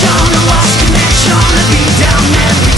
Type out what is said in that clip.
connection, a connection, beat down memory